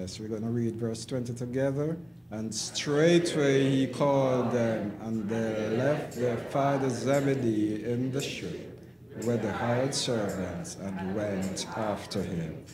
Yes, we're going to read verse 20 together. And straightway he called them, and they left their father Zebedee in the ship with the hired servants and went after him.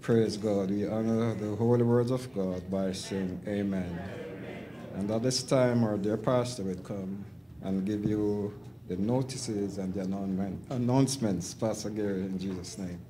Praise God. We honor the holy words of God by saying Amen. And at this time, our dear pastor will come and give you the notices and the announcements. Pastor Gary, in Jesus' name.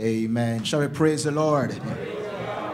Amen. Shall we praise the Lord?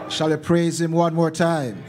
Shall we praise Him one more time?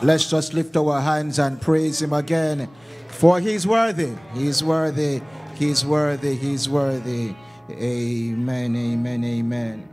Let's just lift our hands and praise Him again. For He's worthy. He's worthy. He's worthy. He's worthy. Amen. Amen. Amen.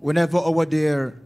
Whenever our dear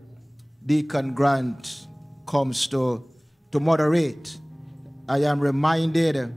Deacon Grant comes to, to moderate, I am reminded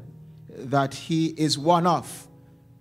that he is one of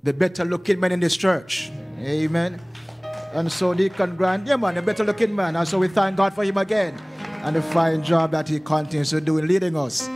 the better looking men in this church. Amen. And so Deacon Grant, yeah man, a better looking man. And so we thank God for him again and the fine job that he continues to do in leading us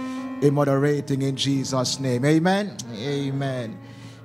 in moderating in Jesus' name. Amen. Amen.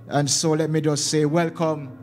And so let me just say welcome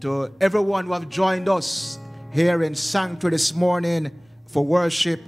to everyone who have joined us here in Sanctuary this morning for worship.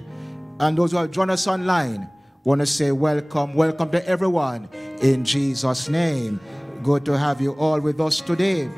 And those who have joined us online, want to say welcome, welcome to everyone in Jesus' name. Good to have you all with us today.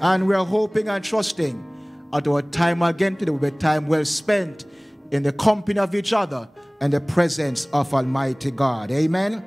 And we are hoping and trusting at our time again today will be time well spent in the company of each other and the presence of Almighty God. Amen.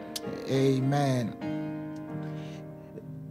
Amen.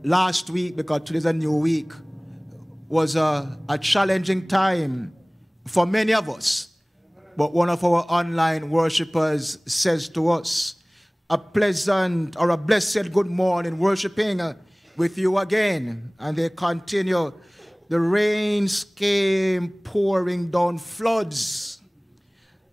Last week, because today's a new week, was a, a challenging time for many of us. But one of our online worshippers says to us, a pleasant or a blessed good morning, worshiping uh, with you again. And they continue. The rains came pouring down floods.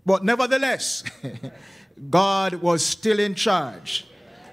But nevertheless, God was still in charge.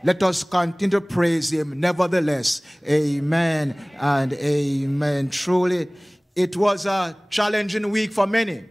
Let us continue to praise Him. Nevertheless, amen and amen. Truly, it was a challenging week for many.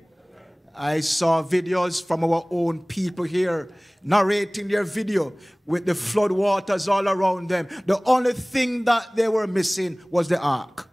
I saw videos from our own people here narrating their video with the flood waters all around them. The only thing that they were missing was the ark.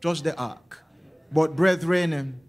Just the ark. But, brethren,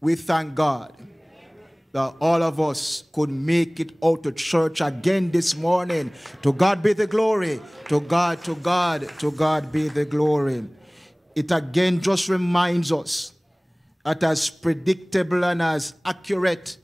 we thank God that all of us could make it out to church again this morning. To God be the glory. To God, to God, to God be the glory. It again just reminds us that as predictable and as accurate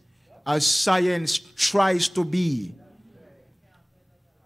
as science tries to be,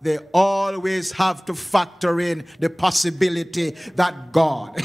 they always have to factor in the possibility that God,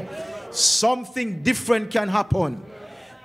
something different can happen.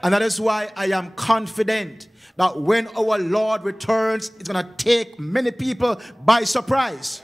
And that is why I am confident that when our Lord returns, it's going to take many people by surprise.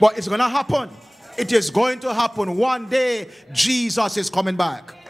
But it's going to happen. It is going to happen. One day, Jesus is coming back.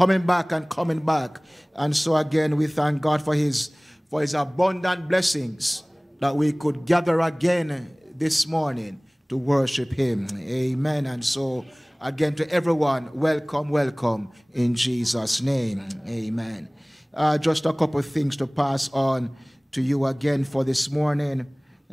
Coming back and coming back. And so again, we thank God for his for his abundant blessings that we could gather again this morning to worship him. Amen. And so again to everyone, welcome, welcome in Jesus' name. Amen. Uh, just a couple of things to pass on to you again for this morning.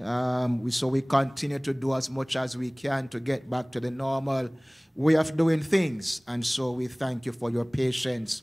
Um, we, so we continue to do as much as we can to get back to the normal way of doing things. And so we thank you for your patience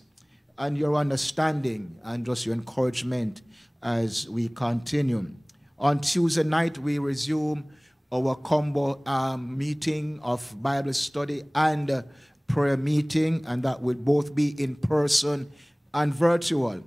and your understanding and just your encouragement as we continue. On Tuesday night, we resume our combo um, meeting of Bible study and uh, prayer meeting, and that will both be in person and virtual.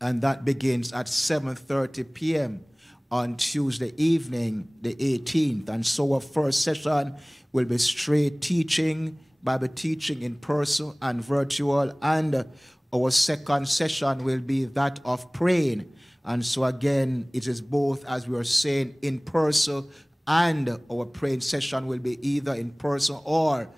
And that begins at 7:30 p.m. on Tuesday evening, the 18th. And so our first session will be straight teaching, Bible teaching in person and virtual, and our second session will be that of praying. And so, again, it is both, as we were saying, in person, and our praying session will be either in person or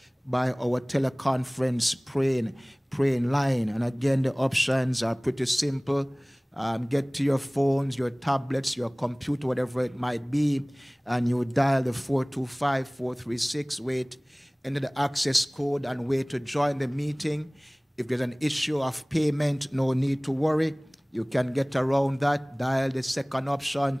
by our teleconference praying, praying line. And again, the options are pretty simple. Um, get to your phones, your tablets, your computer, whatever it might be, and you dial the 425 436, wait, enter the access code, and wait to join the meeting. If there's an issue of payment, no need to worry. You can get around that. Dial the second option,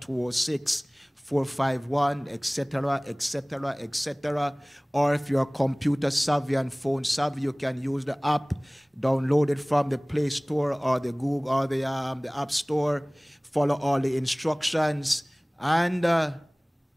206 451, etc., etc., etc. Or if you're computer savvy and phone savvy, you can use the app, download it from the Play Store or the Google or the, um, the App Store, follow all the instructions, and uh,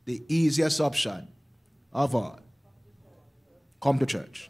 the easiest option of all, come to church.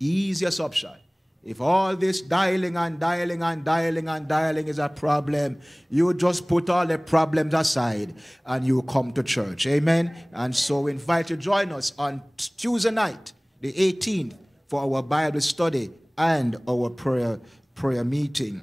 Easiest option. If all this dialing and dialing and dialing and dialing is a problem, you just put all the problems aside and you come to church. Amen. And so we invite you to join us on Tuesday night, the 18th, for our Bible study and our prayer prayer meeting.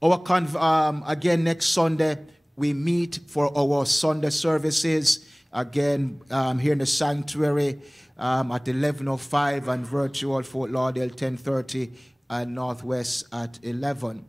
Our um, again next Sunday we meet for our Sunday services again um, here in the sanctuary um, at 11.05 and virtual Fort Lauderdale 10.30 and Northwest at 11.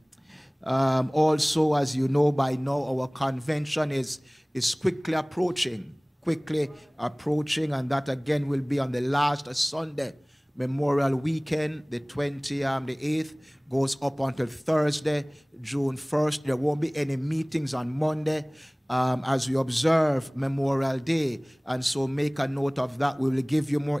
Um, also, as you know by now, our convention is, is quickly approaching, quickly approaching, and that again will be on the last Sunday, Memorial Weekend, the 20th, um, the 8th, goes up until Thursday, June 1st. There won't be any meetings on Monday um, as we observe Memorial Day. And so make a note of that. We will give you more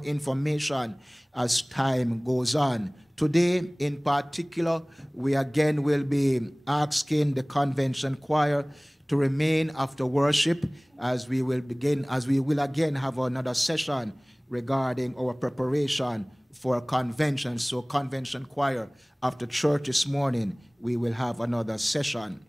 information as time goes on. Today, in particular, we again will be asking the convention choir to remain after worship as we will begin, as we will again have another session regarding our preparation for a convention. So, convention choir, after church this morning, we will have another session.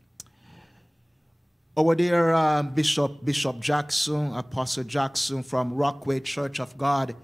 Our there, um, Bishop, Bishop Jackson, Apostle Jackson from Rockway Church of God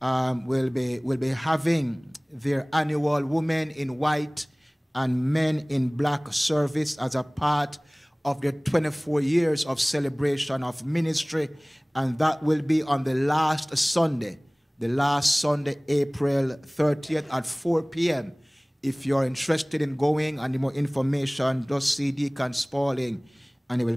um, will, be, will be having their annual Women in White and Men in Black service as a part of their 24 years of celebration of ministry, and that will be on the last Sunday, the last Sunday, April 30th at 4 p.m. If you're interested in going and more information, just see Deacon Spaulding and he will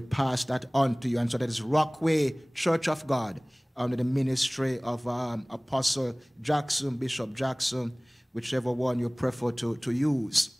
pass that on to you. And so that is Rockway Church of God under the ministry of um, Apostle Jackson, Bishop Jackson, whichever one you prefer to, to use.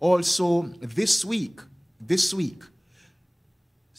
Also, this week, this week,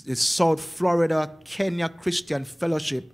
the South Florida Kenya Christian Fellowship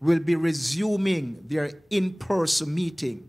will be resuming their in person meeting.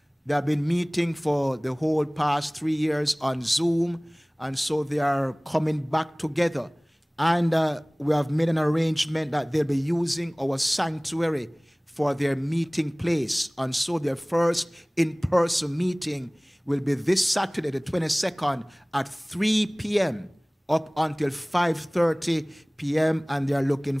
They have been meeting for the whole past three years on Zoom, and so they are coming back together and uh, we have made an arrangement that they'll be using our sanctuary for their meeting place. And so their first in person meeting will be this Saturday, the 22nd, at 3 p.m. up until 5:30 p.m. And they are looking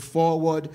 forward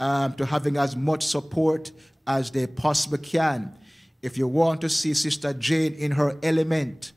um, to having as much support as they possibly can. If you want to see Sister Jane in her element,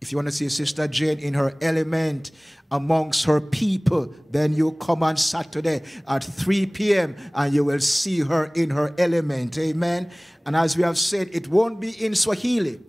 if you want to see Sister Jane in her element amongst her people, then you come on Saturday at 3 p.m. and you will see her in her element. Amen. And as we have said, it won't be in Swahili.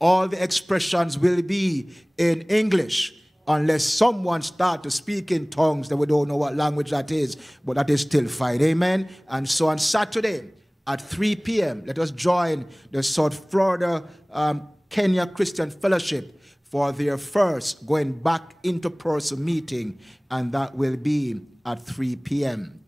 All the expressions will be in English unless someone start to speak in tongues that we don't know what language that is, but that is still fine. Amen. And so on Saturday at 3 p.m., let us join the South Florida um, Kenya Christian Fellowship for their first going back into person meeting, and that will be at 3 p.m.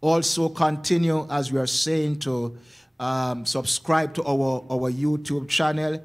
Also, continue, as we are saying, to um, subscribe to our, our YouTube channel.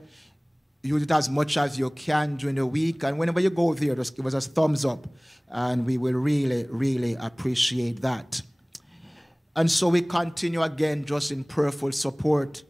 Use it as much as you can during the week. And whenever you go there, just give us a thumbs up. And we will really, really appreciate that. And so we continue again just in prayerful support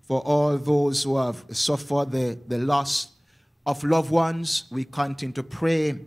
for all those who have suffered the, the loss of loved ones. We continue to pray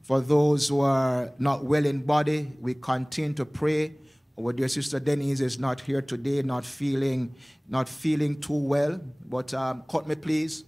for those who are not well in body. We continue to pray. Our dear sister Denise is not here today, not feeling, not feeling too well. But um, cut me, please.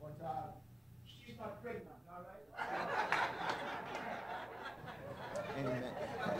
But, uh, she's not pregnant, all right? Amen.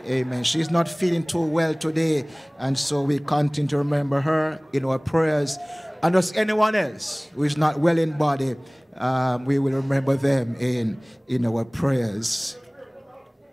Amen. She's not feeling too well today, and so we continue to remember her in our prayers. And does anyone else who is not well in body, um, we will remember them in, in our prayers.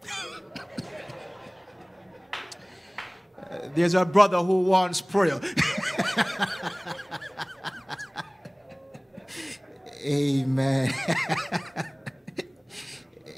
There's a brother who wants prayer. Amen.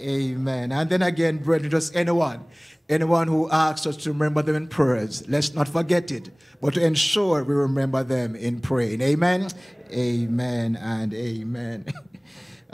Amen. And then again, brethren, just anyone, anyone who asks us to remember them in prayers, let's not forget it, but to ensure we remember them in praying. Amen. Amen and amen.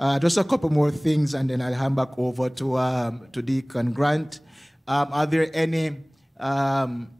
Uh, just a couple more things, and then I'll hand back over to um, to Deacon Grant. Um, are there any um,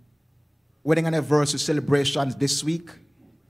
wedding anniversary celebrations this week?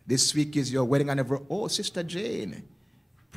This week is your wedding anniversary. Oh, Sister Jane.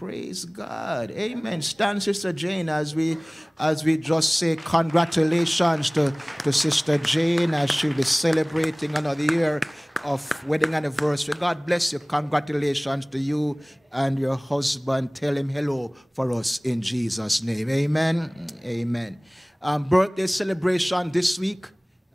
Praise God. Amen. Stand, Sister Jane, as we as we just say congratulations to, to Sister Jane as she'll be celebrating another year of wedding anniversary. God bless you. Congratulations to you and your husband. Tell him hello for us in Jesus' name. Amen. Amen. Um, birthday celebration this week.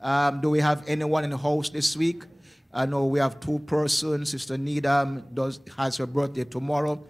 Um, do we have anyone in the house this week? I know we have two persons. Sister Needham does has her birthday tomorrow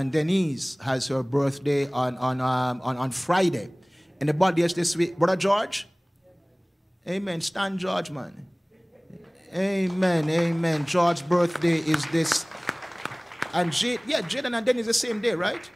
and Denise has her birthday on, on, um, on, on Friday. Birthday is this week. Brother George? Amen. Stand George, man. Amen. Amen. George's birthday is this. And Jade, yeah, Jaden and Dennis is the same day, right?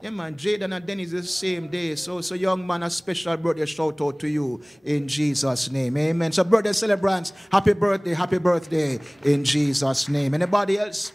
Yeah, man. Jaden and Dennis is the same day. So, so young man, a special birthday shout out to you in Jesus' name. Amen. So, birthday celebrants, happy birthday, happy birthday in Jesus' name. Anybody else?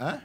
Huh?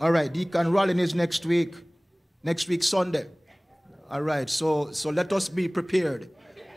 All right, Deacon Rollin is next week, next week Sunday. All right, so so let us be prepared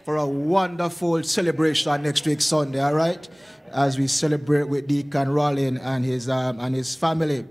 for a wonderful celebration next week Sunday. All right, as we celebrate with Deacon Rollin and his um, and his family,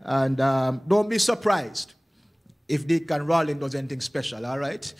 and um, don't be surprised if Deacon Rollin does anything special. All right.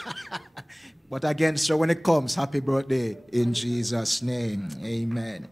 but again, so when it comes, happy birthday in Jesus' name. Amen.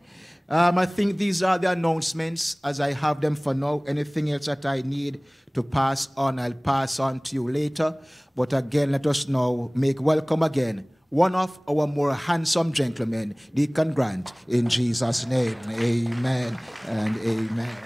Um, I think these are the announcements as I have them for now. Anything else that I need to pass on, I'll pass on to you later. But again, let us now make welcome again one of our more handsome gentlemen, Deacon Grant, in Jesus' name. Amen and amen.